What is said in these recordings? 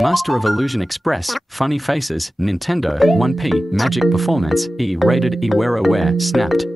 Master of Illusion Express, Funny Faces, Nintendo, 1P, Magic Performance, E rated E WarioWare, Snapped.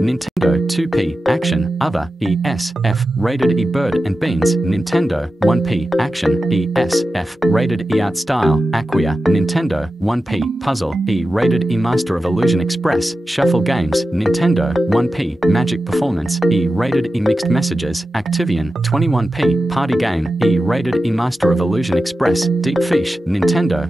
Nintendo 2P Action Other ESF, rated E Bird and Beans Nintendo 1P Action ESF, rated E Art Style Aquia Nintendo 1P Puzzle E rated E Master of Illusion Express Shuffle Games Nintendo 1P Magic Performance E rated E Mixed Messages Activision 21P Party Game E rated E Master of Illusion Express Deep Fish Nintendo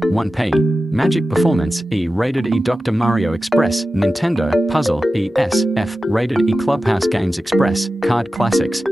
1P Magic Performance E rated E Dr. Mario Express Nintendo Puzzle E S F rated E Clubhouse Games Express Card Classics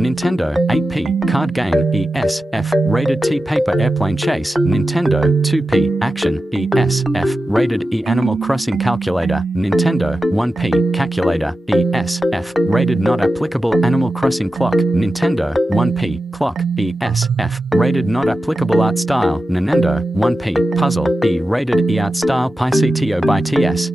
Nintendo 8P Card Game ES F Rated T Paper Airplane Chase Nintendo 2P Action ES F Rated E Animal Crossing Calculator Nintendo 1P Calculator ES F Rated Not Applicable Animal Crossing Clock Nintendo 1P Clock ES F Rated Not Applicable Art Style Nintendo 1P Puzzle E Rated E Art Style PiCTOBiTS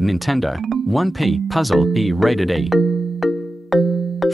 Nintendo 1P Puzzle E Rated E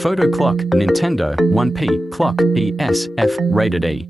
Photo Clock, Nintendo, 1P, Clock, ESF, Rated E.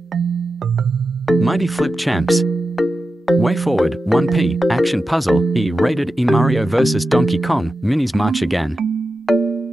Mighty Flip Champs. Way Forward, 1P, Action Puzzle, E rated E Mario vs Donkey Kong, Minis March Again.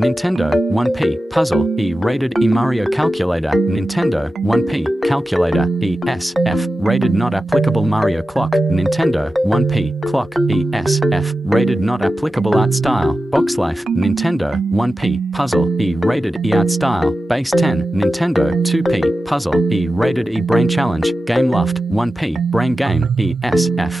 Nintendo 1P Puzzle E rated E Mario Calculator Nintendo 1P Calculator E S F rated not applicable Mario Clock Nintendo 1P Clock E S F rated not applicable Art Style Box Life Nintendo 1P Puzzle E rated E Art Style Base 10 Nintendo 2P Puzzle E rated E Brain Challenge Gameloft 1P Brain Game ES F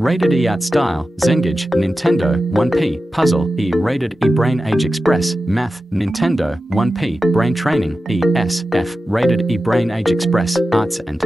Rated E Art Style, Zengage, Nintendo, 1P, Puzzle, E Rated E Brain Age Express, Math, Nintendo, 1P, Brain Training, E S F Rated E Brain Age Express, Arts and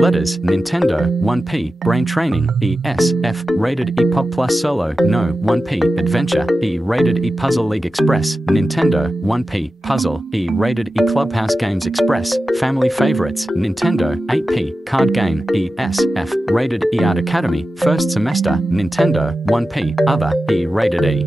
Letters, Nintendo, 1P, Brain Training, E S F Rated E Pop Plus Solo, No, 1P, Adventure, E Rated E Puzzle League Express, Nintendo, 1P, Puzzle, E Rated E Clubhouse Games Express, Family Favorites, Nintendo, 8P, Card Game, E S F Rated E Art Academy, First Semester, Nintendo, 1P, Other, E Rated E.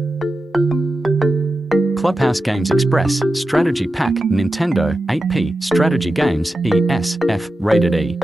Clubhouse Games Express, Strategy Pack, Nintendo, 8P, Strategy Games, ES, F, Rated E.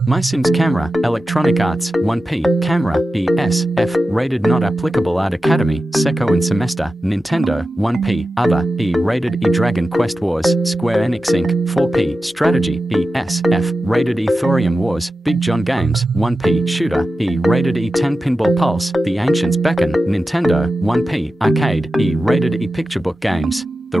My Sims Camera, Electronic Arts, 1P, Camera, ES, F, Rated Not Applicable Art Academy, Second Semester, Nintendo, 1P, Other, E, Rated E Dragon Quest Wars, Square Enix Inc., 4P, Strategy, ES, F, Rated E Thorium Wars, Big John Games, 1P, Shooter, E, Rated E 10 Pinball Pulse, The Ancients Beckon, Nintendo, 1P, Arcade, E, Rated E Picturebook Games. The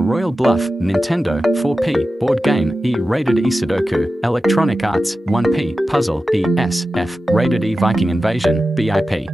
Royal Bluff, Nintendo, 4P, Board Game, E rated E Sudoku, Electronic Arts, 1P, Puzzle, E S F, rated E Viking Invasion, BIP.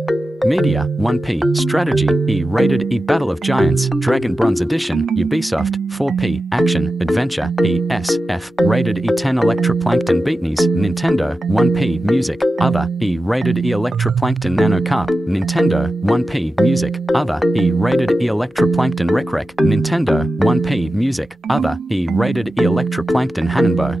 Media, 1P, Strategy, E. Rated E. Battle of Giants, Dragon Bronze Edition, Ubisoft, 4P, Action, Adventure, E. S. F, rated E10 Electroplankton Beatnes, Nintendo, 1P, Music, Other, E. Rated E. Electroplankton Nanocarp, Nintendo, 1P, Music, Other, E. Rated E. Electroplankton Rec Rec, Nintendo, 1P, Music, Other, E. Rated E. Electroplankton Hanenbow,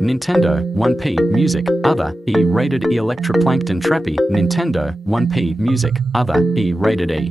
Nintendo, 1P, Music, Other, E. Rated E. Electroplankton Trapy, Nintendo, 1P, Music, Other, E rated E.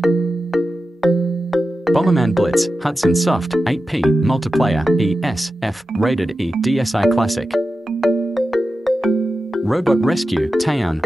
Bomberman Blitz, Hudson Soft, 8P, Multiplayer, ES, F, rated E, DSi Classic. Robot Rescue, Teyon.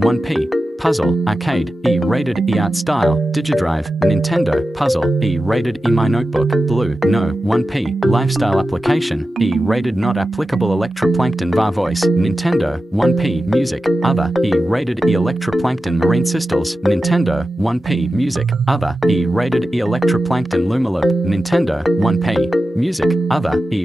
1P, Puzzle, Arcade, E rated E Art Style, Digidrive, Nintendo, Puzzle, E rated E My Notebook, Blue, No, 1P, Lifestyle Application, E rated Not Applicable Electroplankton Volvoice, Nintendo, 1P, Music, Other, E rated E Electroplankton Marine Systems, Nintendo, 1P, Music, Other, E rated E Electroplankton Lumiloop, Nintendo, 1P, Music, Other, E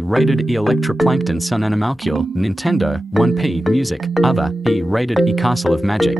rated E Electroplankton Sun Animalcule, Nintendo, 1P, Music, Other, E rated E Castle of Magic.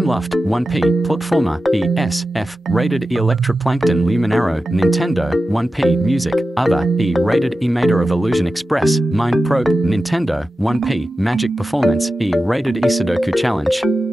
Gameloft 1P Platformer ESF rated E Electroplankton Luminarrow Nintendo 1P Music Other E rated E Master of Illusion Express Mind Probe Nintendo 1P Magic Performance E rated E Sudoku Challenge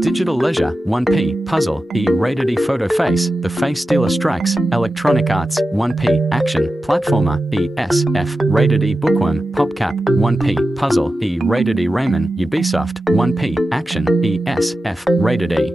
Digital Leisure 1P Puzzle E rated E Photo Face The Face Stealer Strikes Electronic Arts 1P Action Platformer E, S, F, rated E Bookworm PopCap 1P Puzzle E rated E Rayman Ubisoft 1P Action E, S, F, rated E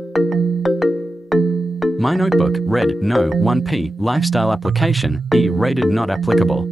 My Notebook, Red, No, 1P, Lifestyle Application, E, rated not applicable.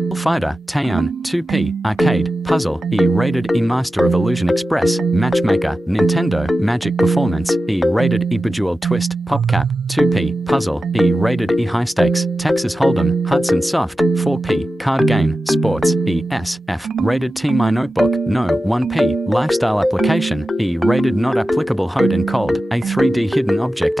Fighter, Teyon, 2P, Arcade, Puzzle, E rated E Master of Illusion Express, Matchmaker, Nintendo, Magic Performance, E rated E Bejeweled Twist, PopCap, 2P, Puzzle, E rated E High Stakes, Texas Hold'em, Hudson Soft, 4P, Card Game, Sports, E S F, rated T My Notebook, No, 1P, Lifestyle Application, E rated Not Applicable Hot and Cold, A 3D Hidden Object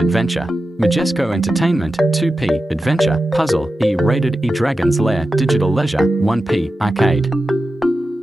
Adventure. Majesco Entertainment, 2P, Adventure, Puzzle, E rated E Dragon's Lair, Digital Leisure, 1P, Arcade.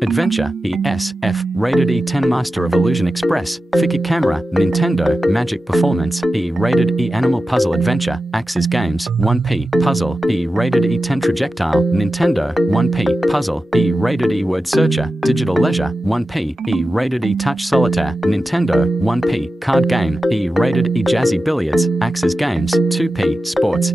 Adventure, ESF, rated E10 Master of Illusion Express, Fiki Camera, Nintendo, Magic Performance, E rated E Animal Puzzle Adventure, Aksys Games, 1P, Puzzle, E rated E10 Trajectile, Nintendo, 1P, Puzzle, E rated E Word Searcher, Digital Leisure, 1P, E rated E Touch Solitaire, Nintendo, 1P, Card Game, E rated E Jazzy Billiards, Aksys Games, 2P, Sports,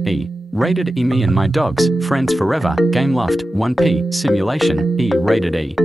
E. Rated E Me and My Dogs, Friends Forever, Gameloft, 1P, Simulation, E rated E.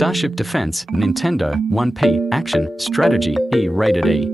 Starship Defense, Nintendo, 1P, Action, Strategy, E rated E.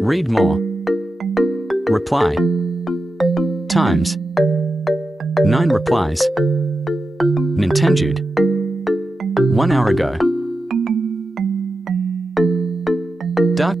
Read more. Reply. Times. 9 replies. Nintendude. 1 hour ago. Dark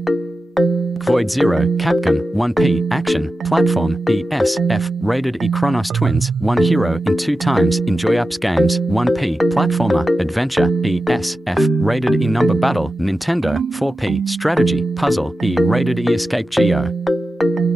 Void Zero, Capcom, 1P, Action, Platform, ESF, Rated E Chronos Twins, 1 Hero in 2 times, Enjoy Ups Games, 1P, Platformer, Adventure, ESF, Rated E Number Battle, Nintendo, 4P, Strategy, Puzzle, E Rated E Escape Geo.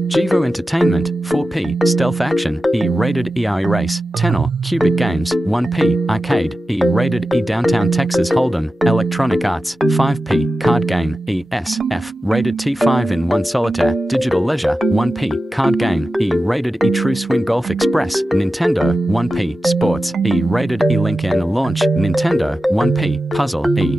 Jivo Entertainment, 4P, Stealth Action, E rated EI Race, Tenor, Cubic Games, 1P, Arcade, E rated E Downtown Texas Hold'em, Electronic Arts, 5P, Card Game, ESF, rated T5 in 1 Solitaire, Digital Leisure, 1P, Card Game, E rated E True Swing Golf Express, Nintendo, 1P, Sports, E rated E Link 'n' Launch, Nintendo, 1P, Puzzle, E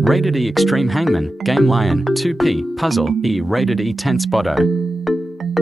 rated E Extreme Hangman, Game Lion, 2P, Puzzle, E rated E 10 Spotto.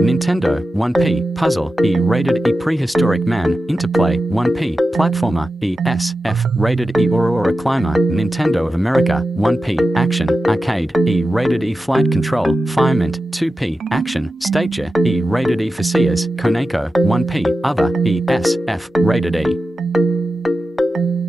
Nintendo, 1P, Puzzle, E rated E Prehistoric Man, Interplay, 1P, Platformer, E S F rated E Aura-Aura Climber, Nintendo of America, 1P, Action, Arcade, E rated E Flight Control, Firemint, 2P, Action, Stature, E rated E for Sears, Konako, 1P, Other, E S F rated E.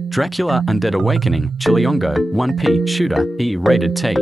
Dracula Undead Awakening, Chillingo, 1P, Shooter, E rated T.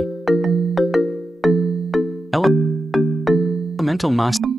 Elemental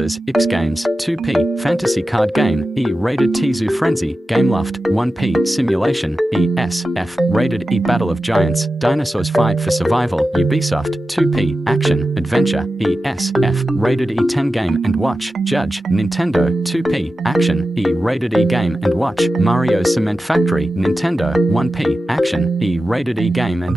X Games, 2P, Fantasy Card Game, E rated Tizu Frenzy, Gameloft, 1P, Simulation, ESF, rated E Battle of Giants, Dinosaurs Fight for Survival, Ubisoft, 2P, Action, Adventure, ESF, rated E10 Game and Watch, Judge, Nintendo, 2P, Action, E rated E Game and Watch, Mario Cement Factory, Nintendo, 1P, Action, E rated E Game and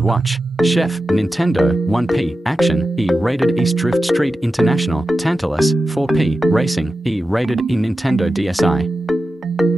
Watch, Chef, Nintendo, 1P, Action, E rated East Drift Street International, Tantalus, 4P, Racing, E rated in Nintendo DSi.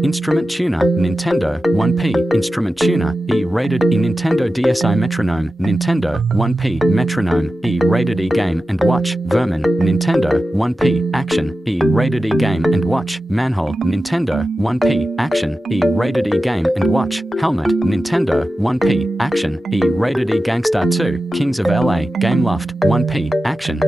Instrument Tuner, Nintendo, 1P, Instrument Tuner, E rated E Nintendo DSi Metronome, Nintendo, 1P, Metronome, E rated E Game and Watch, Vermin, Nintendo, 1P, Action, E rated E Game and Watch, Manhole, Nintendo, 1P, Action, E rated E Game and Watch, Helmet, Nintendo, 1P, Action, E rated E Gangstar 2, Kings of LA, Gameloft, 1P, Action,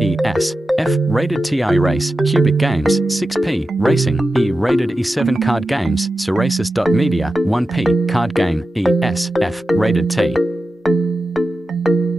E S. F rated TI Race, Cubic Games, 6P, Racing, E rated E7 Card Games, Cerasus.media, 1P, Card Game, E S F rated T.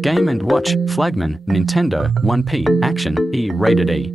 Game and Watch, Flagman, Nintendo, 1P, Action, E rated E.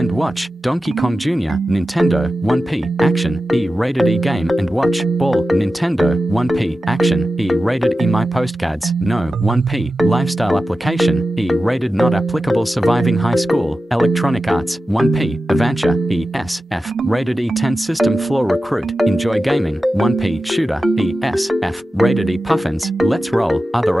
Watch, Donkey Kong Jr., Nintendo, 1P, Action, E rated E Game and Watch, Ball, Nintendo, 1P, Action, E rated E My Postcards, No, 1P, Lifestyle Application, E rated Not Applicable Surviving High School, Electronic Arts, 1P, Avantia, E S F, rated E10 System Flaw Recruit, Enjoy Gaming, 1P, Shooter, E S F, rated E Puffins, Let's Roll, Other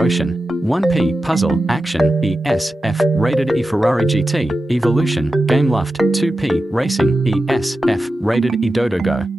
Ocean, 1P, Puzzle, Action, E S F, rated E Ferrari GT, Evolution, game Gameloft, 2P, Racing, E S F, rated E Dodo Go.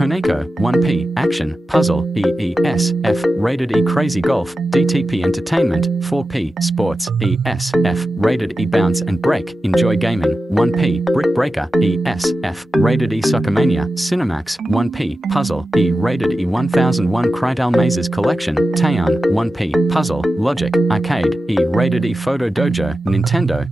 Koneko, 1P, Action, Puzzle, EES, F, Rated E Crazy Golf, DTP Entertainment, 4P, Sports, ES, F, Rated E Bounce and Break, Enjoy Gaming, 1P, Brick Breaker, ES, F, Rated E Soccermania, Cinemax, 1P, Puzzle, E, Rated E 1001 Crystal Mazes Collection, Teyon, 1P, Puzzle, Logic, Arcade, E, Rated E Photo Dojo, Nintendo,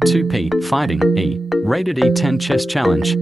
2P, Fighting, E, Rated E 10 Chess Challenge,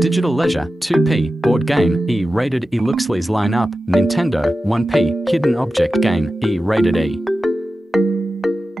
Digital Leisure, 2P, Board Game, E rated E Looksley's Lineup, Nintendo, 1P, Hidden Object Game, E rated E.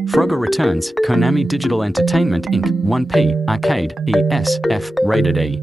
Frogger Returns, Konami Digital Entertainment Inc., 1P, Arcade, ES, F, rated E.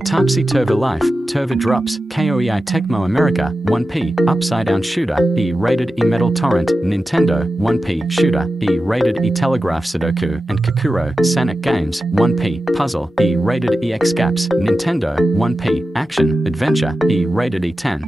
Topsy Turvy Life, Turvy Drops, KOEI Tecmo America, 1P, Upside Down Shooter, E rated E Metal Torrent, Nintendo, 1P, Shooter, E rated E Telegraph Sudoku, and Kakuro, Sanuk Games, 1P, Puzzle, E rated E X Gaps, Nintendo, 1P, Action, Adventure, E rated E10.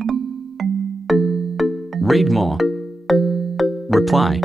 Read more. Reply.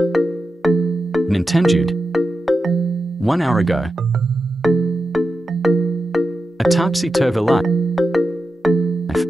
Nintendude. One hour ago. A topsy-turvy life.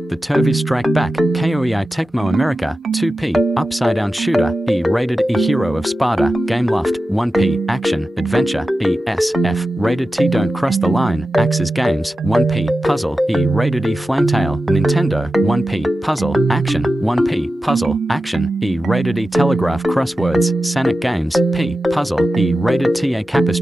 The Turvy Strike Back, KOEI Tecmo America, 2P, Upside Down Shooter, E Rated E Hero of Sparta, Gameloft, 1P, Action, Adventure, E S F, Rated T Don't Cross the Line, Aksys Games, 1P, Puzzle, E Rated E Flametail, Nintendo, 1P, Puzzle, Action, 1P, Puzzle, Action, E Rated E Telegraph Crosswords, Sanuk Games, P, Puzzle, E Rated TA Kappa's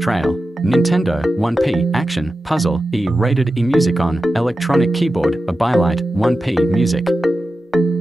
Trail, Nintendo, 1P, Action, Puzzle, E rated E Music on, Electronic Keyboard, Abylight, 1P Music.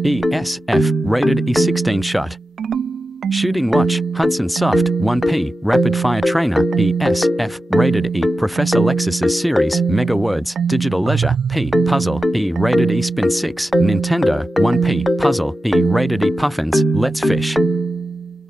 E S F rated E16 shot. Shooting Watch, Hudson Soft, 1P, Rapid Fire Trainer, ESF, Rated E, Professor Lexus's series, Mega Words, Digital Leisure, P, Puzzle, E, Rated E Spin 6, Nintendo, 1P, Puzzle, E, Rated E Puffins, Let's Fish.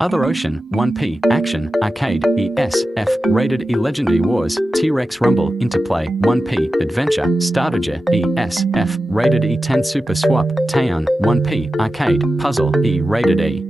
Other Ocean, 1P, Action, Arcade, ES, F, Rated E Legendary Wars, T-Rex Rumble, Interplay, 1P, Adventure, Startager, ES, F, Rated E 10 Super Swap, Teyon, 1P, Arcade, Puzzle, E Rated E.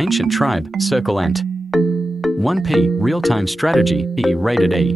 Ancient Tribe, Circle Ant. 1P, Real-Time Strategy, E Rated E.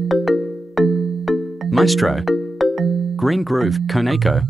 Maestro. Green Groove, Koneko,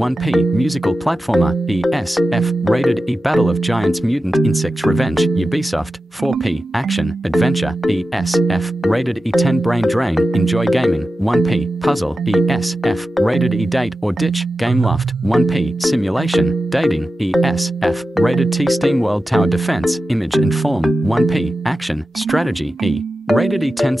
1P Musical Platformer ESF Rated E Battle of Giants Mutant Insects Revenge Ubisoft. 4P Action Adventure ESF Rated E10 Brain Drain Enjoy Gaming. 1P Puzzle ESF Rated E Date or Ditch Gameloft 1P Simulation Dating ESF Rated T Steam World Tower Defense Image and Form. 1P Action Strategy E Rated E10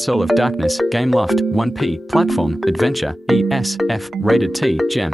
Soul of Darkness, Gameloft, 1P, Platform, Adventure, ESF, Rated T, Gem.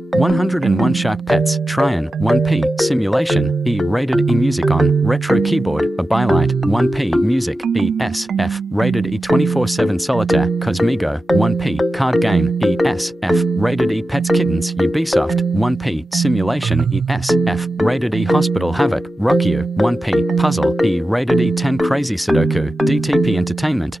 101 Shark Pets, Teyon, 1P, Simulation, E rated E Music on, Retro Keyboard, Abylight, 1P, Music, E S F, rated E 24 7 Solitaire, Cosmigo, 1P, Card Game, E S F, rated E Pets Kittens, Ubisoft, 1P, Simulation, E S F, rated E Hospital Havoc, Rockyu, 1P, Puzzle, E rated E 10 Crazy Sudoku, DTP Entertainment,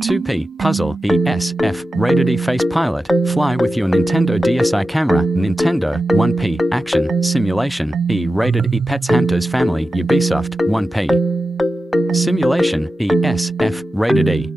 2P, Puzzle, ESF, Rated E Face Pilot, Fly with your Nintendo DSi camera, Nintendo, 1P, Action, Simulation, E Rated E Pets Hamptons Family, Ubisoft, 1P. Simulation, ESF, Rated E.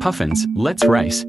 Puffins, Let's Race.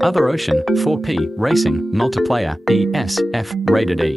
Other Ocean, 4P, Racing, Multiplayer, ESF, Rated E.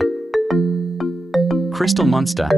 Crystal Monster.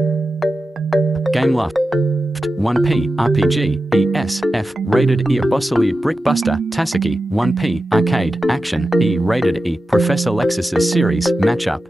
Gameloft. 1P, RPG, ES, F, Rated E Bossily Brickbuster, Tasaki, 1P, Arcade, Action, E Rated E, Professor Lexus's Series, Matchup.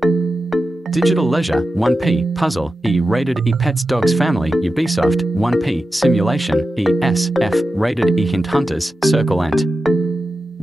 Digital Leisure, 1P, Puzzle, E Rated E Pets Dogs Family, Ubisoft, 1P, Simulation, E S, F, Rated E Hint Hunters, Circle Ant.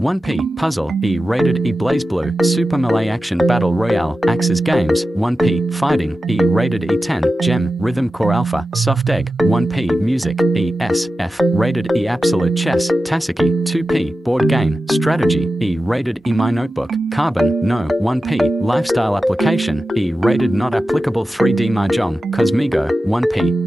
1P, Puzzle, E rated E BlazBlue Super Melee Action Battle Royale, Aksys Games, 1P, Fighting, E rated E10, Gem, Rhythm Core Alpha, Soft Egg, 1P, Music, E S, F, rated E Absolute Chess, Tasaki, 2P, Board Game, Strategy, E rated E My Notebook, Carbon, No, 1P, Lifestyle Application, E rated Not Applicable 3D Mahjong, Cosmigo, 1P,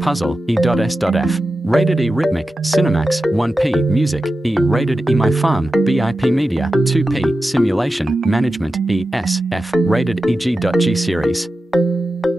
Puzzle, E.S.F. Rated E Rhythmic, Cinemax, 1P, Music, E Rated E My Farm, BIP Media, 2P, Simulation, Management, E S F, Rated EG.G Series.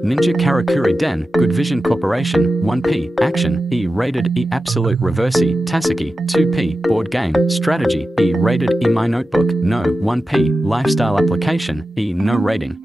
Ninja Karakuri Den, Good Vision Corporation, 1P, Action, E rated E Absolute Reversi, Tasaki, 2P, Board Game, Strategy, E rated E My Notebook, No, 1P, Lifestyle Application, E No rating.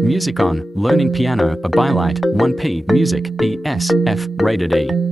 Music on, Learning Piano, Abylight, 1P, Music, E S, F, rated E.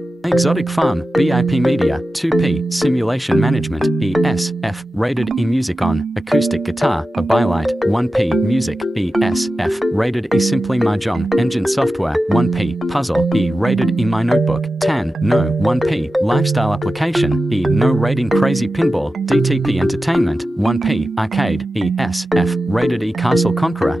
Exotic Farm, BIP Media, 2P, Simulation Management, ES, F, Rated E Music on, Acoustic Guitar, Abylight, 1P, Music, ES, F, Rated E Simply Mahjong, Engine Software, 1P, Puzzle, E, Rated E My Notebook, TAN, No, 1P, Lifestyle Application, E, No Rating Crazy Pinball, DTP Entertainment, 1P, Arcade, ES, F, Rated E Castle Conqueror,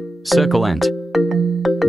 Circle Ent.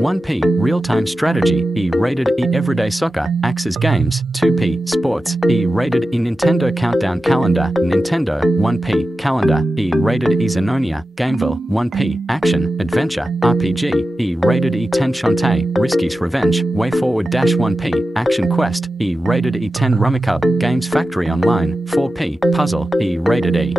1P, Real-Time Strategy, E rated E Everyday Soccer, Axis Games, 2P, Sports, E rated E Nintendo Countdown Calendar, Nintendo, 1P, Calendar, E rated E Zenonia, Gameville, 1P, Action, Adventure, RPG, E rated E 10 Shantae, Risky's Revenge, Way Forward Dash 1P, Action Quest, E rated E 10 Rummikub, Games Factory Online, 4P, Puzzle, E rated E.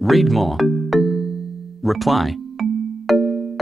Read more. Reply.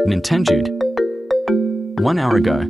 Nintendude. One hour ago.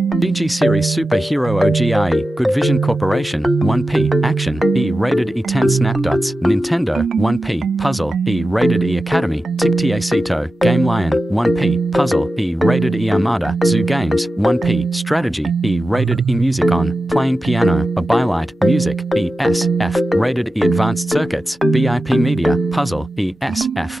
GG Series Superhero OGIE, Good Vision Corporation, 1P, Action, E rated E10 Snapdots, Nintendo, 1P, Puzzle, E rated E Academy, Tikta Sito, Game Lion, 1P, Puzzle, E rated E Armada, Zoo Games, 1P, Strategy, E rated E Music on, Playing Piano, Abylight, Music, E S F, rated E Advanced Circuits, BIP Media, Puzzle, E S F,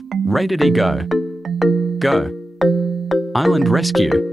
rated E Go. Go. Island Rescue.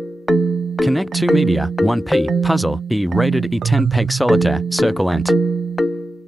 Connect 2 Media, 1P, Puzzle, E rated E10 Peg Solitaire, Circle Ent.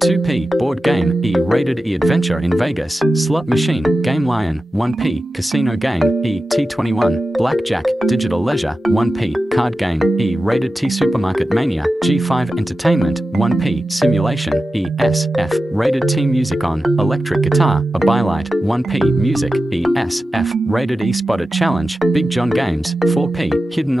2P, Board Game, E rated E Adventure in Vegas, Slot Machine, Game Lion, 1P, Casino Game, E T21, Blackjack, Digital Leisure, 1P, Card Game, E rated T Supermarket Mania, G5 Entertainment, 1P, Simulation, E S F, rated T Music on, Electric Guitar, Abylight, 1P, Music, E S F, rated E Spotted Challenge, Big John Games, 4P, Hidden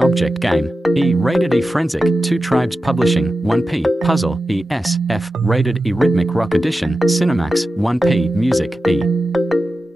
Object Game, E rated E Forensic, 2 Tribes Publishing, 1P, Puzzle, E S F, rated E Rhythmic Rock Edition, Cinemax, 1P, Music, E.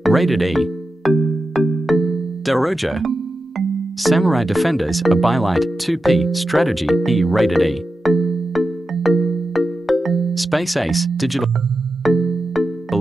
Rated E. Dairojo. Samurai Defenders, Abylight, 2P, Strategy, E rated E. Space Ace, Digital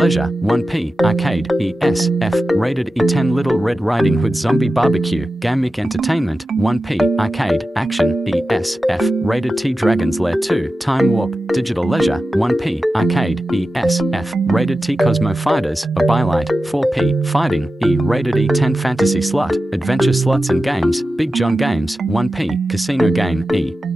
Leisure, 1P, Arcade, ESF, rated E10 Little Red Riding Hood Zombie Barbecue, Gammick Entertainment, 1P, Arcade, Action, ESF, rated T Dragon's Lair 2, Time Warp, Digital Leisure, 1P, Arcade, ESF, rated T Cosmo Fighters, Abylight, 4P, Fighting, E, rated E10 Fantasy Slot, Adventure Slots and Games, Big John Games, 1P, Casino Game, E,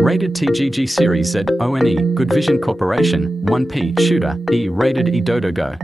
rated TGG Series Z, ONE, Good Vision Corporation, 1P, Shooter, E, rated E Dodo Go.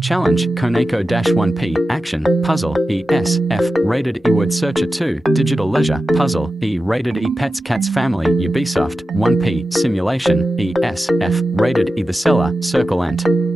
Challenge, Koneko 1P, Action, Puzzle, E S F, rated E Word Searcher 2, Digital Leisure, Puzzle, E rated E Pets Cats Family, Ubisoft, 1P, Simulation, E S F, rated E The Seller, Circle Ent.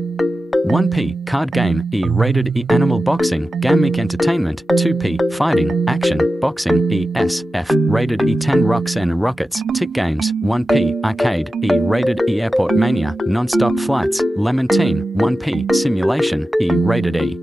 1P, Card Game, E rated E Animal Boxing, Gammick Entertainment, 2P, Fighting, Action, Boxing, E S F, rated E 10 Rocks and Rockets, Tick Games, 1P, Arcade, E rated E Airport Mania, Non-Stop Flights, Lemon Team, 1P, Simulation, E rated E.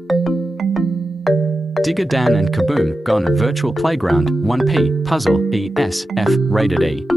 Digger Dan and Kaboom, Gone Virtual Playground, 1P, Puzzle, E S F, rated E.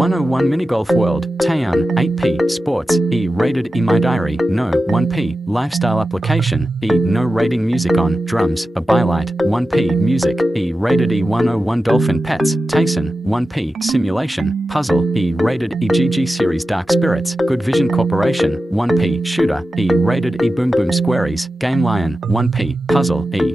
101 Minigolf World, Teyon, 8P, Sports, E rated E My Diary, No, 1P, Lifestyle Application, E No rating Music on, Drums, Abylight, 1P, Music, E rated E 101 Dolphin Pets, Teyon, 1P, Simulation, Puzzle, E rated EGG Series Dark Spirits, Good Vision Corporation, 1P, Shooter, E rated E Boom Boom Squaries, Game Lion, 1P, Puzzle, E.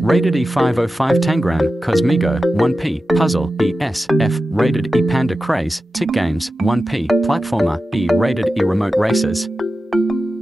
Rated E505 Tangram, Cosmigo, 1P, Puzzle, ES, F, Rated E Panda Craze, Tick Games, 1P, Platformer, E Rated E Remote Races.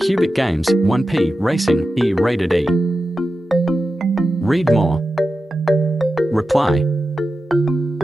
Cubic Games, 1P, Racing, E Rated E. Read more. Reply.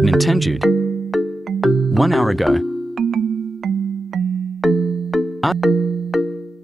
Nintendude. One hour ago.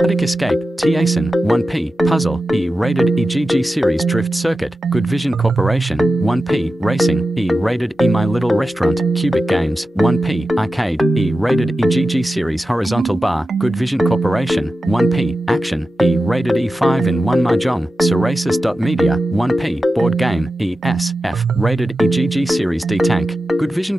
Athletic Escape, T-Asin, 1P, Puzzle, E rated EGG Series Drift Circuit, Good Vision Corporation, 1P, Racing, E rated E My Little Restaurant, Cubic Games, 1P, Arcade, E rated EGG Series Horizontal Bar, Good Vision Corporation, 1P, Action, E rated E5 in 1 Mahjong, Cerasus.media, 1P, Board Game, E S F rated EGG Series D Tank, Good Vision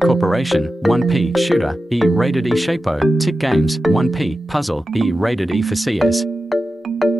Corporation, 1P, Shooter, E rated E Shapo, Tick Games, 1P, Puzzle, E rated E for Seers.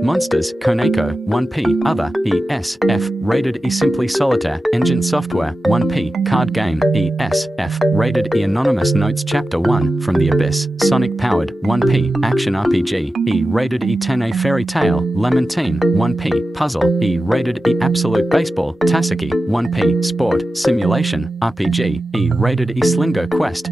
Monsters, Koneko, 1P, Other, E, S, F, Rated E Simply Solitaire, Engine Software, 1P, Card Game, E, S, F, Rated E Anonymous Notes Chapter 1, From the Abyss, Sonic Powered, 1P, Action RPG, E, Rated E 10A Fairy Tale, Lemon Team, 1P, Puzzle, E, Rated E Absolute Baseball, Tasaki, 1P, Sport, Simulation, RPG, E, Rated E Slingo Quest,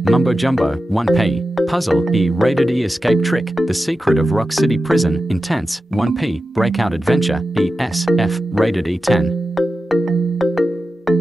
Mumbo Jumbo, 1P, Puzzle, E, Rated E Escape Trick, The Secret of Rock City Prison, Intense, 1P, Breakout Adventure, E, S, F, Rated E10.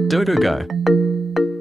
Dodo Go.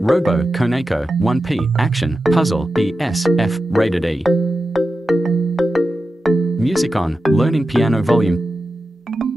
Robo, Koneko, 1P, Action, Puzzle, E, S, F, Rated E. Music on, Learning Piano Volume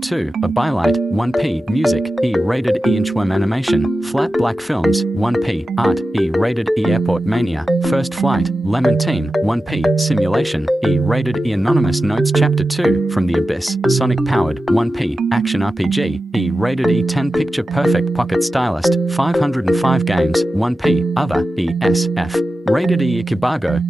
2. Abylight, 1P, Music, E rated E Inchworm Animation, Flat Black Films, 1P, Art, E rated E Airport Mania, First Flight, Lemon Team, 1P, Simulation, E rated E Anonymous Notes Chapter 2, From the Abyss, Sonic Powered, 1P, Action RPG, E rated E 10 Picture Perfect Pocket Stylist, 505 Games, 1P, Other, E S F. Rated E Ikibago,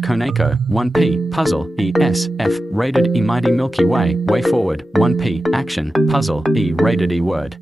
Koneko, 1P, Puzzle, E S F, Rated E Mighty Milky Way, Way Forward, 1P, Action, Puzzle, E Rated E Word.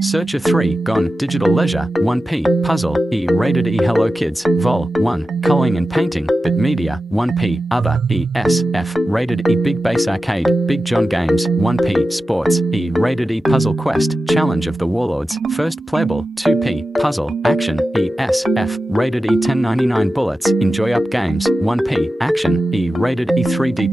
Searcher 3, Gone, Digital Leisure, 1P, Puzzle, E. Rated E. Hello Kids, Vol, 1, Culling and Painting, Bit Media, 1P, Other, E. S. F, Rated E. Big Bass Arcade, Big John Games, 1P, Sports, E. Rated E. Puzzle Quest, Challenge of the Warlords, First Playable, 2P, Puzzle, Action, E. S. F, Rated E. 1099 Bullets, Enjoy Up Games, 1P, Action, E. Rated E. 3D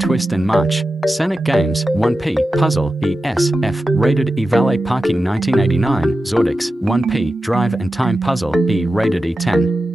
Twist and March, Scenic Games, 1P, Puzzle, E. S. F, Rated E. Valet Parking 1989, Zordix, 1P, Drive and Time Puzzle, E rated E10.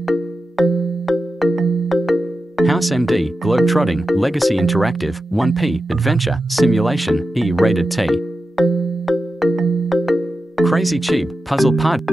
House MD, Globetrotting, Legacy Interactive, 1P, Adventure, Simulation, E rated T. Crazy Cheap, Puzzle Party,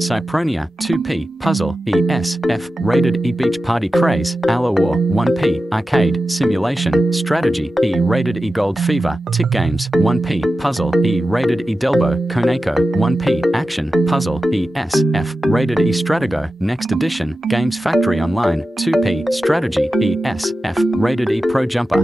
Cypronia, 2P, Puzzle, E S F, Rated E Beach Party Craze, Alawar, 1P, Arcade, Simulation, Strategy, E Rated E Gold Fever, Tick Games, 1P, Puzzle, E Rated E Delbo, Koneko, 1P, Action, Puzzle, E S F, Rated E Stratego, Next Edition, Games Factory Online, 2P, Strategy, E S F, Rated E Pro Jumper.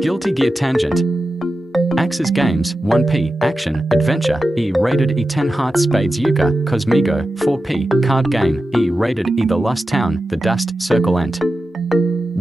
Guilty Gear Tangent, Aksys Games, 1P, Action, Adventure, E rated E10 Hearts Spades Euchre, Cosmigo, 4P, Card Game, E rated E The Lost Town, The Dust, Circle Ent.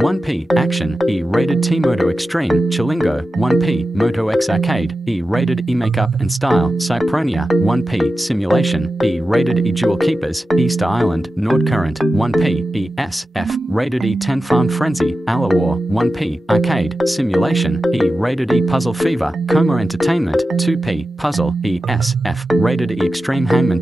1P, Action, E rated T Moto Extreme, Chillingo, 1P, Moto X Arcade, E rated E Makeup and Style, Cypronia, 1P, Simulation, E rated E Jewel Keepers, Easter Island, Nord Current 1P, E S F, rated E 10 Farm Frenzy, Alawar 1P, Arcade, Simulation, E rated E Puzzle Fever, Coma Entertainment, 2P, Puzzle, E S F, rated E Extreme Hangman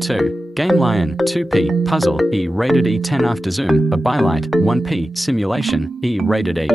2. Game Lion, 2P, Puzzle, E rated E 10 After Zoom, Abylight, 1P, Simulation, E rated E.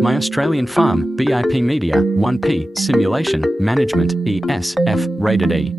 My Australian Farm, BIP Media, 1P, Simulation, Management, E S F, rated E.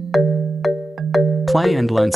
Play and Learn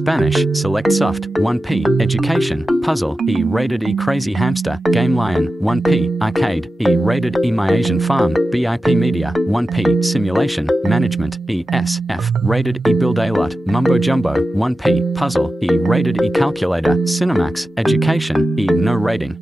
Spanish, Select Soft, 1P, Education, Puzzle, E rated E Crazy Hamster, Game Lion, 1P, Arcade, E rated E My Asian Farm, BIP Media, 1P, Simulation, Management, E S F, rated E Build A Lot, Mumbo Jumbo, 1P, Puzzle, E rated E Calculator, Cinemax, Education, E No Rating.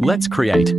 Let's create.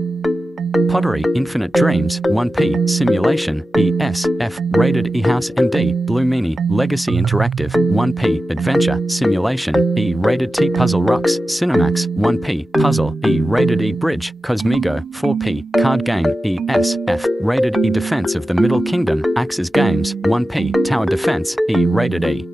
Pottery, Infinite Dreams, 1P, Simulation, E S F, Rated E House MD, Blue Mini, Legacy Interactive, 1P, Adventure, Simulation, E Rated T Puzzle Rocks, Cinemax, 1P, Puzzle, E Rated E Bridge, Cosmigo, 4P, Card Game, E S F, Rated E Defense of the Middle Kingdom, Aksys Games, 1P, Tower Defense, E Rated E.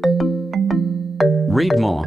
Read more.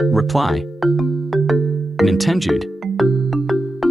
Reply. Nintendude.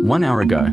One hour ago.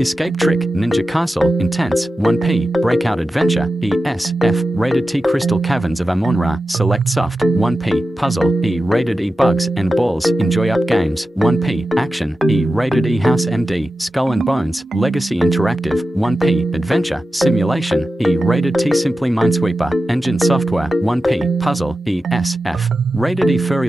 Escape Trick, Ninja Castle, Intense, 1P, Breakout Adventure, E, S, F, Rated T Crystal Caverns of Amun-Ra, Select Soft, 1P, Puzzle, E, Rated E Bugs and Balls, Enjoy Up Games, 1P, Action, E, Rated E House MD, Skull and Bones, Legacy Interactive, 1P, Adventure, Simulation, E, Rated T Simply Minesweeper, Engine Software, 1P, Puzzle, E, S, F, Rated E Furry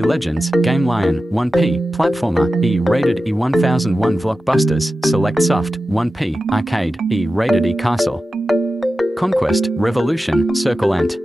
Legends, Game Lion, 1P, Platformer, E, Rated E 1001 BlockBusters, Select Soft, 1P, Arcade, E rated E Castle. Conquest, Revolution, Circle Ant.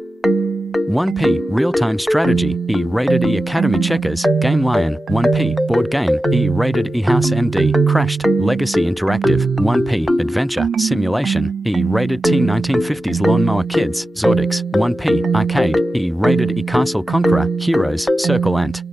1P, Real-Time Strategy, E rated E Academy Checkers, Game Lion, 1P, Board Game, E rated E House MD, Crashed, Legacy Interactive, 1P, Adventure, Simulation, E rated T 1950s Lawnmower Kids, Zordix, 1P, Arcade, E rated E Castle Conqueror, Heroes, Circle Ant.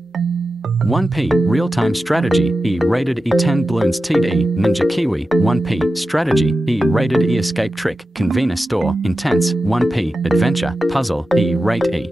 1P, Real-Time Strategy, E-Rated E10 Bloons TD, Ninja Kiwi, 1P, Strategy, E-Rated E Escape Trick, Convenience Store, Intense, 1P, Adventure, Puzzle, E-Rate E.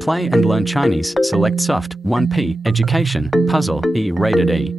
Play and Learn Chinese, Select Soft, 1P, Education, Puzzle, E-Rated E.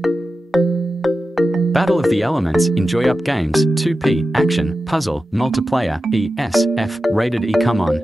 Battle of the Elements, Enjoy Up Games, 2P, Action, Puzzle, Multiplayer, E, S, F, Rated E Come On.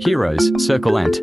Heroes, Circle Ant,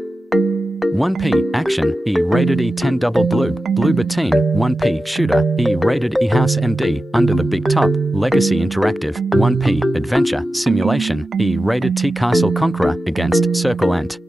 1P, Action, E rated E10 Double Blue, Blue Bettine, 1P, Shooter, E rated E House MD, Under the Big Top, Legacy Interactive, 1P, Adventure, Simulation, E rated T Castle Conqueror, Against, Circle Ant.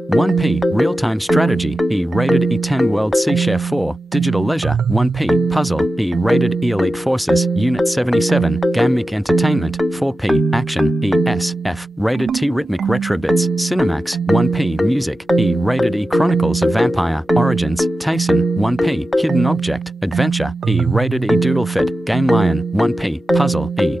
1P, Real-Time Strategy, E-Rated E10 Word Searcher 4, Digital Leisure, 1P, Puzzle, E-Rated E-Elite Forces, Unit 77, Gammick Entertainment, 4P, Action, E, S, F, Rated T Rhythmic Retrobits, Cinemax, 1P, Music, E-Rated E Chronicles of Vampire, Origins, Teyon, 1P, Hidden Object, Adventure, E-Rated E Doodle Fit, Game Lion, 1P, Puzzle, E,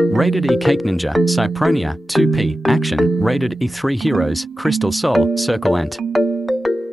Rated E Cake Ninja, Cypronia, 2P, Action, Rated E3 Heroes, Crystal Soul, Circle Ant.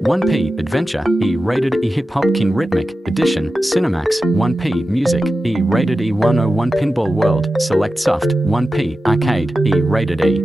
1P, Adventure, E rated E Hip Hop King Rhythmic, Edition, Cinemax, 1P, Music, E rated E101 Pinball World, Select Soft, 1P, Arcade, E rated E.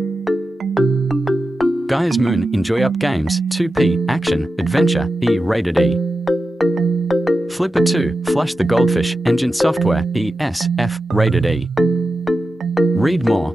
Gaia's Moon, Enjoy Up Games, 2P, Action, Adventure, E rated E. Flipper 2, Flush the Goldfish, Engine Software, E S F, rated E. Read more.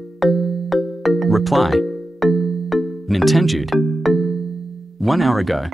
Reply. Nintendude. One hour ago.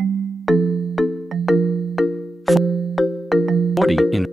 40 in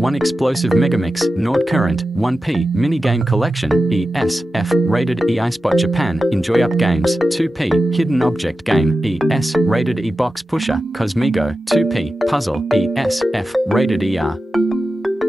one explosive megamix, Nord Current, 1P, minigame collection, ESF, rated E iSpot Japan, Enjoy Up Games, 2P, hidden object game, ES, rated E box pusher, Cosmigo, 2P, puzzle, ESF, rated ER.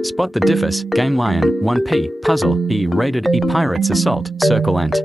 Spot the Diffus, Game Lion, 1P, Puzzle, E rated E Pirates Assault, Circle Ant.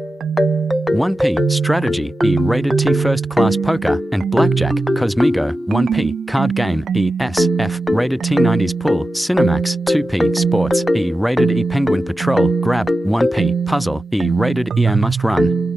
1P, Strategy, E rated T First Class Poker, and Blackjack, Cosmigo, 1P, Card Game, E S F, rated T 90s Pool, Cinemax, 2P, Sports, E rated E Penguin Patrol, Grab, 1P, Puzzle, E rated E I Must Run.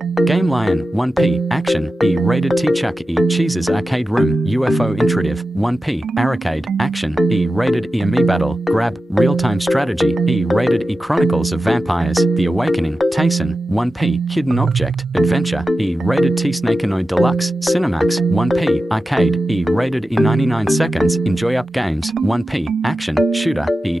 Game Lion, 1P, Action, E rated T Chuck E, Cheeses Arcade Room, UFO Interactive, 1P, Arcade, Action, E rated E Battle, Grab, Real Time Strategy, E rated E Chronicles of Vampires, The Awakening, Teyon, 1P, Hidden Object, Adventure, E rated T Snakeanoid Deluxe, Cinemax, 1P, Arcade, E rated E 99 Seconds, Enjoy Up Games, 1P, Action, Shooter, E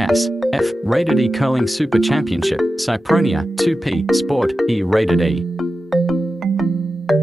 S, F rated E Curling Super Championship, Cypronia, 2P, Sport, E rated E.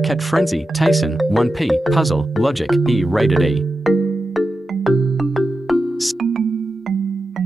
Cat Frenzy, Teyon, 1P, Puzzle, Logic, E rated E.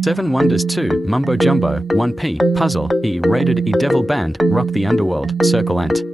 Seven Wonders 2, Mumbo Jumbo, 1P, Puzzle, E rated E Devil Band, Rock the Underworld, Circle Ant.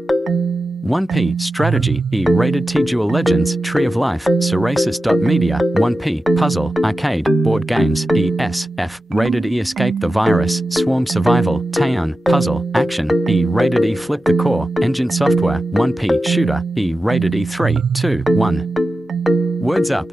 1P, Strategy, E rated T Dual Legends, Tree of Life, Cerasus.media, 1P, Puzzle, Arcade, Board Games, E S F, rated E Escape the Virus, Swarm Survival, Teyon, Puzzle, Action, E rated E Flip the Core, Engine Software, 1P, Shooter, E rated E3, 2, 1. Words Up.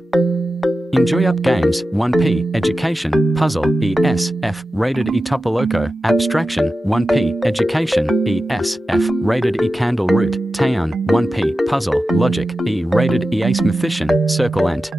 Enjoy Up Games, 1P, Education, Puzzle, E S F, rated E Topoloco, Abstraction, 1P, Education, E S F, rated E Candle Root, Teyon, 1P, Puzzle, Logic, E rated E Ace Mathician, Circle Ant.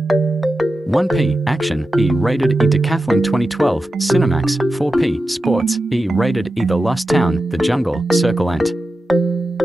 1P, Action, E rated E Decathlon 2012, Cinemax, 4P, Sports, E rated E The Lost Town, The Jungle, Circle Ant.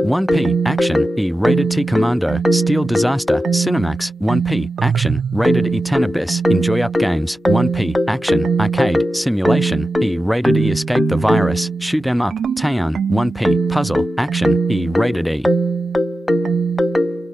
1P, Action, E rated T Commando, Steel Disaster, Cinemax, 1P, Action, rated E 10 Abyss, Enjoy Up Games, 1P, Action, Arcade, Simulation, E rated E Escape the Virus, Shoot 'em Up, Teyon, 1P, Puzzle, Action, E rated E.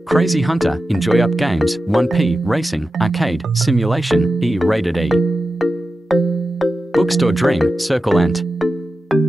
Crazy Hunter, Enjoy Up Games, 1P, Racing, Arcade, Simulation, E rated E. Bookstore Dream, Circle Ent.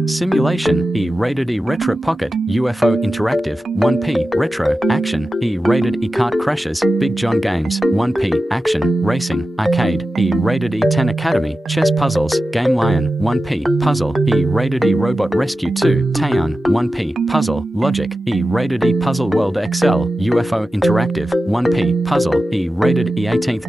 Simulation, E rated E Retro Pocket, UFO Interactive, 1P, Retro, Action, E rated E Kart Crashes, Big John Games, 1P, Action, Racing, Arcade, E rated E 10 Academy, Chess Puzzles, Game Lion, 1P, Puzzle, E rated E Robot Rescue 2, Teyon, 1P, Puzzle, Logic, E rated E Puzzle World XL, UFO Interactive, 1P, Puzzle, E rated E 18th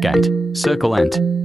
Gate, Circle Ent.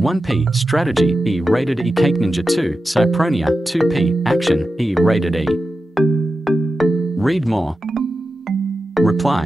1P, Strategy, E rated E Cake Ninja 2, Cypronia, 2P, Action, E rated E. Read more. Reply.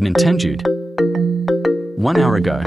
Nintendude. One hour ago.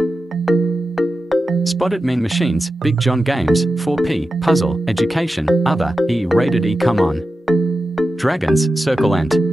Spotted Mean Machines, Big John Games, 4P, Puzzle, Education, Other, E rated E Come On. Dragons, Circle Ent.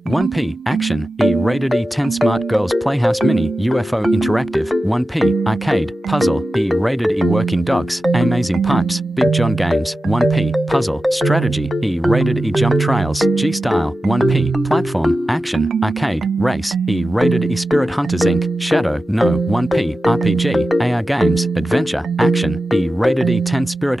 1P, Action, E rated E 10 Smart Girls Playhouse Mini, UFO Interactive, 1P, Arcade, Puzzle, E rated E Working Dogs, Amazing Pipes, Big John Games, 1P, Puzzle, Strategy, E rated E Jump Trials, G Style, 1P, Platform, Action, Arcade, Race, E rated E Spirit Hunters Inc., Shadow, No, 1P, RPG, AR Games, Adventure, Action, E rated E 10 Spirit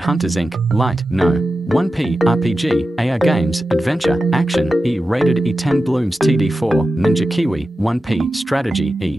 Hunters Inc., Light, No. 1P, RPG, AR Games, Adventure, Action, E rated E10 Bloons TD4, Ninja Kiwi, 1P, Strategy, E.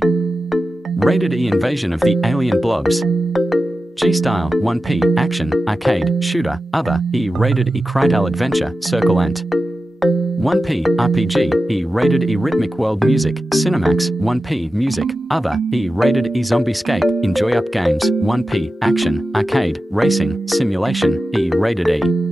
Rated E Invasion of the Alien Blobs. G Style, 1P, Action, Arcade, Shooter, Other, E rated E Krytal Adventure, Circle Ent. 1P, RPG, E rated E Rhythmic World Music, Cinemax, 1P, Music, Other, E rated E Zombiescape, Enjoy Up Games, 1P, Action, Arcade, Racing, Simulation, E rated E.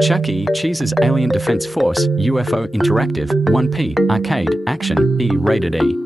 Chuck E. Cheese's Alien Defense Force, UFO Interactive, 1P, Arcade, Action, E rated E.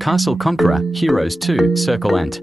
Castle Conqueror, Heroes 2, Circle Ent.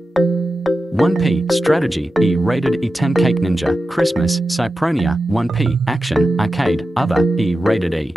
1P, Strategy, E rated E10 Cake Ninja, Christmas, Cypronia, 1P, Action, Arcade, Other, E rated E.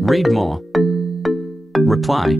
Read more. Reply.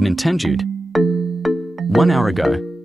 Nintendude. One hour ago.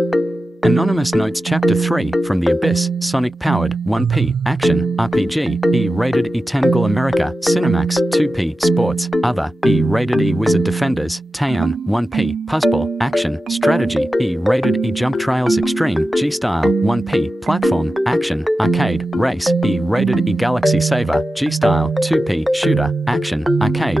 Anonymous Notes Chapter 3 From the Abyss, Sonic Powered, 1P, Action, RPG, E rated E10 Gul America, Cinemax, 2P, Sports, Other, E rated E Wizard Defenders, Teyon, 1P, Puzzle, Action, Strategy, E rated E Jump Trials Extreme, G Style, 1P, Platform, Action, Arcade, Race, E rated E Galaxy Saver, G Style, 2P, Shooter, Action, Arcade,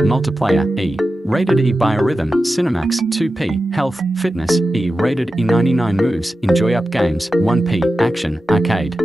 Multiplayer, E. Rated E Biorhythm, Cinemax, 2P, Health, Fitness, E rated E 99 Moves, Enjoy Up Games, 1P, Action, Arcade.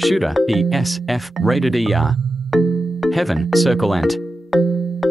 Shooter, E S F, rated ER. Heaven, Circle Ent.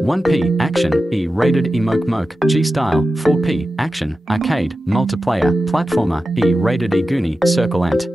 1P, Action, E rated E Moke Moke, G Style, 4P, Action, Arcade, Multiplayer, Platformer, E rated E Goonie, Circle Ent.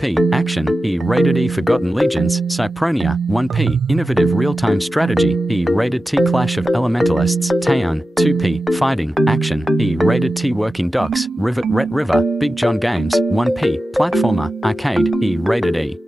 2P, Action, E rated E Forgotten Legions, Cypronia, 1P, Innovative Real-Time Strategy, E rated T Clash of Elementalists, Teyon, 2P, Fighting, Action, E rated T Working Docks, Rivet Retriever, Big John Games, 1P, Platformer, Arcade, E rated E.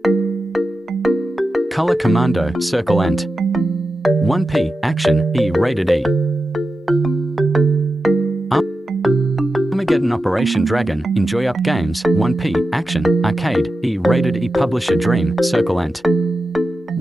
Color Commando, Circle Ent. 1P, Action, E rated E. Operation Dragon, Enjoy Up Games, 1P, Action, Arcade, E rated E Publisher Dream, Circle Ent.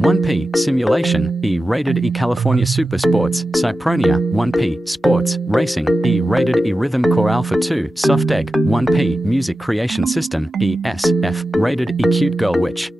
1P, Simulation, E rated E California Super Sports, Cypronia, 1P, Sports, Racing, E rated E Rhythm Core Alpha 2, Soft Egg, 1P, Music Creation System, E S F, rated E Cute Girl Witch.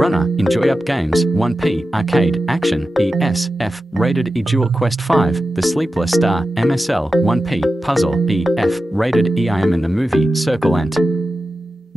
Runner, Enjoy Up Games, 1P, Arcade, Action, ES, F, Rated E Jewel Quest 5, The Sleepless Star, MSL, 1P, Puzzle, E, F, Rated E I Am in the Movie, Circle Ent.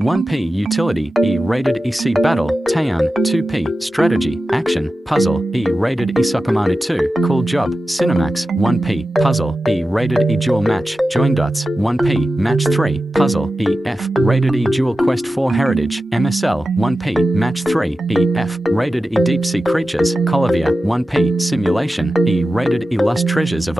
1P Utility, E rated EC Battle, Teyon, 2P Strategy, Action, Puzzle, E rated E Sokomani 2, Cool Job, Cinemax, 1P Puzzle, E rated E Jewel Match, Join Dots, 1P Match 3, Puzzle, E F rated E Jewel Quest 4 Heritage, MSL, 1P Match 3, E F rated E Deep Sea Creatures, Colavia, 1P Simulation, E rated E Lost Treasures of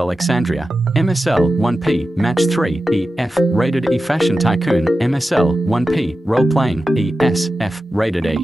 Alexandria, MSL, 1P Match 3, E F rated E Fashion Tycoon, MSL, 1P Role playing, E. S. F. Rated E.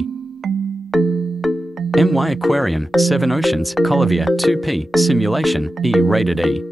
MY Aquarium, Seven Oceans, Colivia, 2P, Simulation, E. Rated E.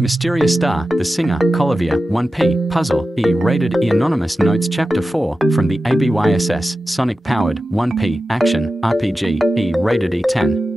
Mysterious Star, The Singer, Colivia, 1P, Puzzle, E. Rated E. Anonymous Notes Chapter 4, from the ABYSS, Sonic Powered, 1P, Action, RPG, E. Rated E10.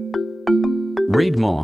Read more.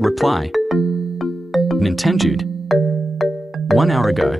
Reply. Nintendude. One hour ago.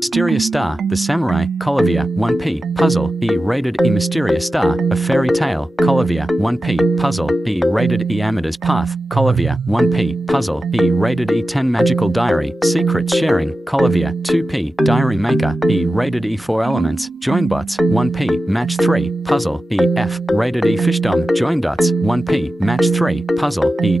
Mysterious Star, The Samurai, Colivia, 1P, Puzzle, E rated E Mysterious Star, A Fairy Tale, Colivia, 1P, Puzzle, E rated E Amadeus Path, Colivia, 1P, Puzzle, E rated E 10 Magical Diary, Secrets Sharing, Colivia, 2P, Diary Maker, E rated E 4 Elements, Join Joindots, 1P, Match 3, Puzzle, E F, rated E Fishdom, Joindots, 1P, Match 3, Puzzle, E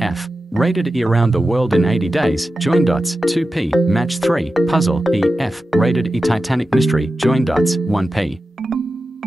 F. Rated E Around the World in 80 Days, join dots, 2P, Match 3, Puzzle, E, F, Rated E Titanic Mystery, join dots, 1P.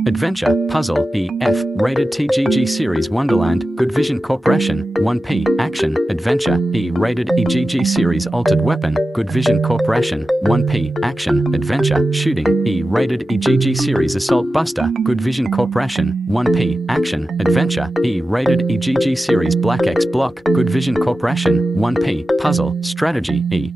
Adventure, Puzzle, E, F, Rated TGG Series Wonderland, Good Vision Corporation, 1P, Action, Adventure, E, Rated EGG Series Altered Weapon, Good Vision Corporation, 1P, Action, Adventure, Shooting, E, Rated EGG Series Assault Buster, Good Vision Corporation, 1P, Action, Adventure, E, Rated EGG Series Black X Block, Good Vision Corporation, 1P, Puzzle, Strategy, E,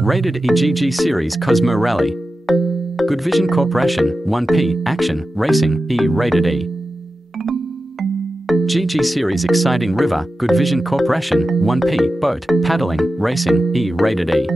Rated EGG Series Cosmo Rally, Good Vision Corporation, 1P, Action, Racing, E rated E. GG Series Exciting River, Good Vision Corporation, 1P, Boat, Paddling, Racing, E rated E.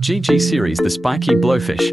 GG Series The Spiky Blowfish,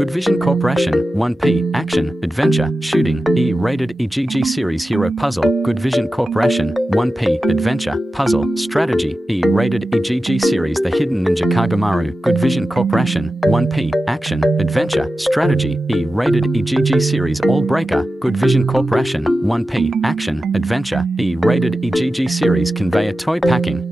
Good Vision Corporation, 1P, Action, Adventure, Shooting, E rated EGG Series Hero Puzzle, Good Vision Corporation, 1P, Adventure, Puzzle, Strategy, E rated EGG Series The Hidden Ninja Kagamaru, Good Vision Corporation, 1P, Action, Adventure, Strategy, E rated EGG Series All Breaker, Good Vision Corporation, 1P, Action, Adventure, E rated EGG Series Conveyor Toy Packing,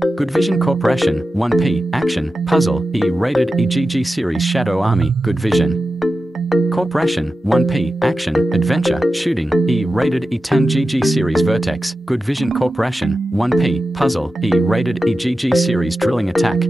Good Vision Corporation, 1P, Action, Puzzle, E rated EGG Series Shadow Army, Good Vision. Corporation, 1P, Action, Adventure, Shooting, E rated E10 GG Series Vertex, Good Vision Corporation, 1P, Puzzle, E rated EGG Series Drilling Attack.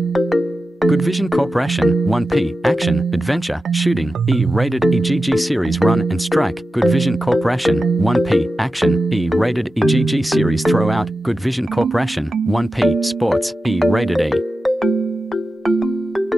Good Vision Corporation, 1P, Action, Adventure, Shooting, E rated EGG Series Run and Strike, Good Vision Corporation, 1P, Action, E rated EGG Series Throw Out, Good Vision Corporation, 1P, Sports, E rated E.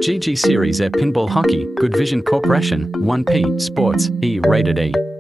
GG Series Air Pinball Hockey, Good Vision Corporation, 1P, Sports, E rated E.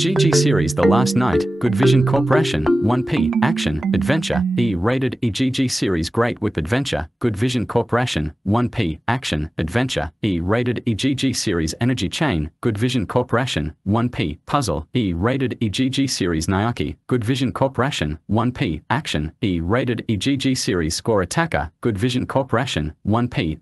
GG Series The Last Night, Good Vision Corporation, 1P, Action, Adventure, E rated EGG Series Great Whip Adventure, Good Vision Corporation, 1P, Action, Adventure, E rated EGG Series Energy Chain, Good Vision Corporation, 1P, Puzzle, E rated EGG Series Naoki, Good Vision Corporation, 1P, Action, E rated EGG Series Score Attacker, Good Vision Corporation, 1P,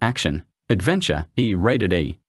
Action, Adventure, E rated E.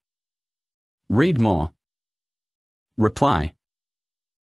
Read more. Reply.